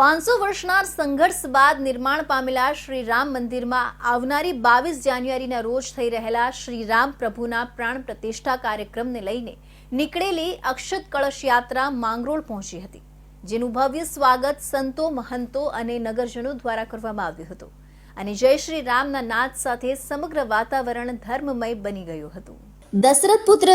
પાંચસો વર્ષના સંઘર્ષ બાદ નિર્માણ પામેલા શ્રી રામ મંદિરમાં આવનારી બાવીસ જાન્યુઆરીના રોજ થઈ રહેલા શ્રી રામ પ્રભુના પ્રાણ પ્રતિષ્ઠા કાર્યક્રમને લઈને નીકળેલી અક્ષત કળશ યાત્રા માંગરોળ પહોંચી હતી, જેનું ભવ્ય સ્વાગત સંતો, મહંતો અને નગરજનો દ્વારા કરવામાં આવ્યું હતું અને જય શ્રી રામના નાદ સાથે સમગ્ર વાતાવરણ ધર્મમય બની ગયું હતું. દશરથ પુત્ર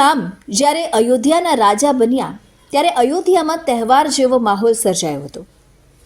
રામ જ્યારે અયોધ્યાના રાજા બન્યા, ત્યારે અયોધ્યામાં તહેવાર જેવો માહોલ સર્જાયો હતો.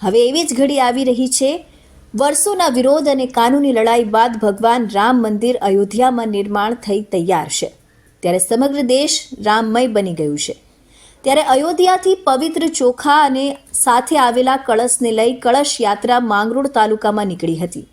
હવે એવી જ ઘડી આવી રહી છે. વર્ષોના વિરોધ અને કાનૂની લડાઈ બાદ ભગવાન રામ મંદિર અયોધ્યામાં નિર્માણ થઈ તૈયાર છે. ત્યારે સમગ્ર દેશ રામમય બની ગયું છે. ત્યારે અયોધ્યાથી પવિત્ર ચોખા અને સાથે આવેલા કળશને લઈ કળશ યાત્રા માંગરોળ તાલુકામાં નીકળી હતી.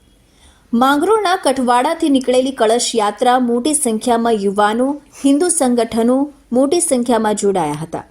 માંગરોળના કઠવાડાથી નીકળેલી કળશ યાત્રા મોટી સંખ્યામાં યુવાનો, હિન્દુ સંગઠનો મોટી સંખ્યામાં જોડાયા હતા.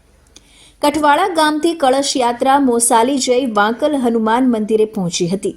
કઠવાડા ગામથી કળશ યાત્રા મોસાલી જઈ વાંકલ હનુમાન મંદિરે પહોંચી હતી.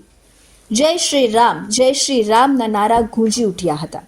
જય શ્રી રામ, જય શ્રી રામના નારા ગૂંજી ઉઠ્યા હતા.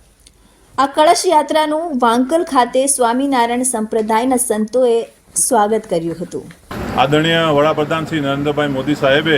આ કળશ યાત્રાનું વાંકલ ખાતે સ્વામિનારાયણ સંપ્રદાયના સંતોએ સ્વાગત કર્યું હતું. આદરણીય વડાપ્રધાન શ્રી નરેન્દ્રભાઈ મોદી સાહેબે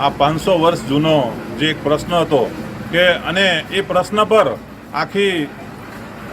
આ પાંચસો વર્ષ જૂનો જે એક પ્રશ્ન હતો કે અને એ પ્રશ્ન પર આખી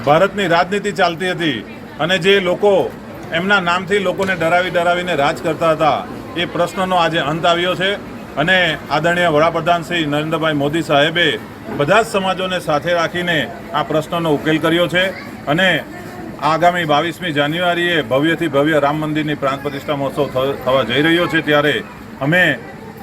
ભારતની રાજનીતિ ચાલતી હતી અને જે લોકો એમના નામથી લોકોને ડરાવી ડરાવીને રાજ કરતા હતા. એ પ્રશ્નનો આજે અંત આવ્યો છે અને આદરણીય વડાપ્રધાન શ્રી નરેન્દ્રભાઈ મોદી સાહેબે બધા જ સમાજોને સાથે રાખીને આ પ્રશ્નનો ઉકેલ કર્યો છે અને આગામી બાવીસમી જાન્યુઆરીએ ભવ્યથી ભવ્ય રામ મંદિરની પ્રાણ પ્રતિષ્ઠા મહોત્સવ થવા જઈ રહ્યો છે. ત્યારે અમે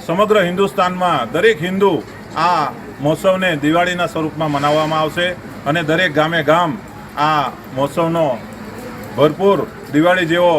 સમગ્ર હિન્દુસ્તાનમાં દરેક હિન્દુ આ મહોત્સવને દિવાળીના સ્વરૂપમાં મનાવવામાં આવશે અને દરેક ગામે ગામ આ મહોત્સવનો ભરપૂર દિવાળી જેવો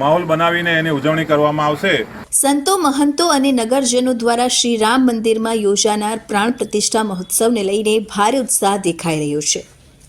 માહોલ બનાવીને એની ઉજવણી કરવામાં આવશે. સંતો, મહંતો અને નગરજનો દ્વારા શ્રી રામ મંદિરમાં યોજાનાર પ્રાણ પ્રતિષ્ઠા મહોત્સવને લઈને ભારે ઉત્સાહ દેખાઈ રહ્યો છે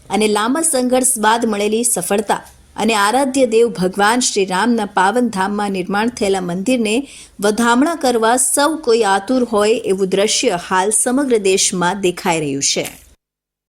અને લાંબા સંઘર્ષ બાદ મળેલી સફળતા અને આરાધ્ય દેવ ભગવાન શ્રી રામના પાવન ધામમાં નિર્માણ થયેલા મંદિરને વધામણા કરવા સૌ કોઈ આતુર હોય એવું દ્રશ્ય હાલ સમગ્ર દેશમાં દેખાઈ રહ્યું છે.